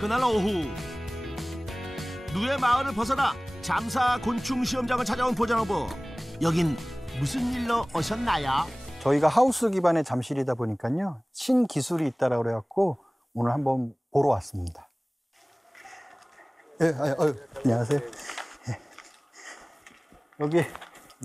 그날 오후 누에 마을을 벗어나 잠사 곤충 시험장을 찾아온 보전어부 여긴 무슨 일로 오셨나요? 저희가 하우스 기반의 잠실이다 보니까요. 신기술이 있다라고 그래갖고 오늘 한번 보러 왔습니다. 예, 아유, 아유, 안녕하세요. 예. 여기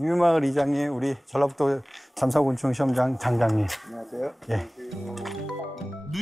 유마을 이장님, 우리 전라북도 잠사곤충 시험장 장장님. 안녕하세요. 예. 누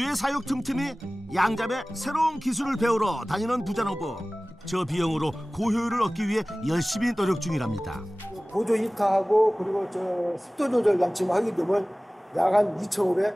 에 사육 틈틈이 양잡의 새로운 기술을 배우러 다니는 부자농부 저 비용으로 고효율을 얻기 위해 열심히 노력 중이랍니다. 보조 히터하고 그리고 저 습도 조절 장치만 하게 되면 약 한 2,500.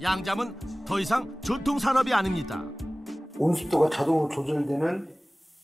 양잠은 더 이상 전통 산업이 아닙니다. 온습도가 자동으로 조절되는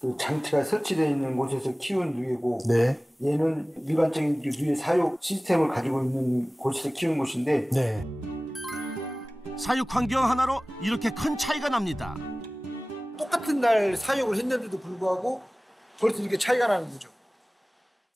그 장치가 설치되어 있는 곳에서 키운 누에고 네. 얘는 일반적인 누에 사육 시스템을 가지고 있는 곳에서 키운 곳인데 네. 사육 환경 하나로 이렇게 큰 차이가 납니다. 똑같은 날 사육을 했는데도 불구하고 벌써 이렇게 차이가 나는 거죠.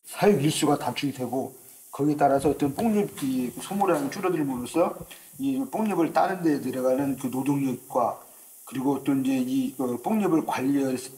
사육 일수가 단축이 되고 거기에 따라서 어떤 뽕잎 이 소모량이 줄어들므로써 이 뽕잎을 따는 데 들어가는 그 노동력과 그리고 또 이제 이 어, 뽕잎을 관리했을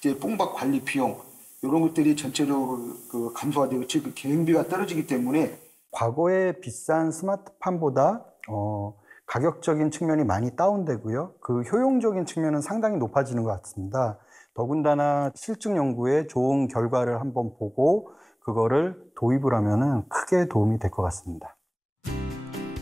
때 뽕박 관리 비용 이런 것들이 전체적으로 그 감소가 되고 즉 경비가 떨어지기 때문에 과거의 비싼 스마트팜보다 어, 가격적인 측면이 많이 다운되고요. 그 효용적인 측면은 상당히 높아지는 것 같습니다. 더군다나 실증 연구에 좋은 결과를 한번 보고 그거를 도입을 하면은 크게 도움이 될 것 같습니다.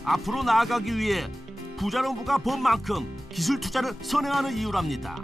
앞으로 나아가기 위해 부자농부가 번 만큼 기술 투자를 선행하는 이유랍니다.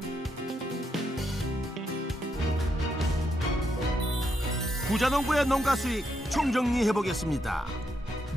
부자농부의 농가 수익 총정리해 보겠습니다.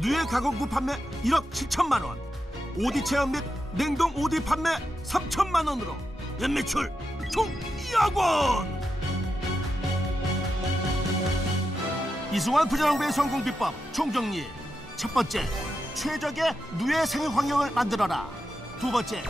누에 가공구 판매 1억 7천만 원, 오디 체험 및 냉동 오디 판매 3천만 원으로 연매출 총 2억 원. 이승환 부자농부의 성공 비법 총정리. 첫 번째 최적의 누에 생육 환경을 만들어라. 두 번째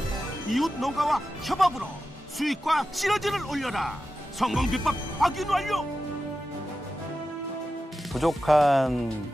이웃 농가와 협업으로 수익과 시너지를 올려라. 성공 비법 확인 완료! 부족한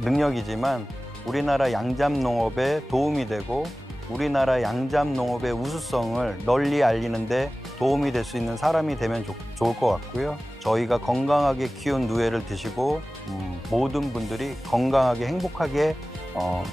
능력이지만 우리나라 양잠 농업에 도움이 되고 우리나라 양잠 농업의 우수성을 널리 알리는데 도움이 될 수 있는 사람이 되면 좋, 좋을 것 같고요. 저희가 건강하게 키운 누에를 드시고 음, 모든 분들이 건강하게 행복하게 어,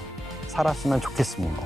살았으면 좋겠습니다.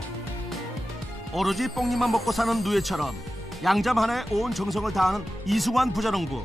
오로지 뽕잎만 먹고 사는 누에처럼 양잠 하나에 온 정성을 다하는 이승환 부자농부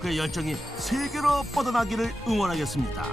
그의 열정이 세계로 뻗어나기를 응원하겠습니다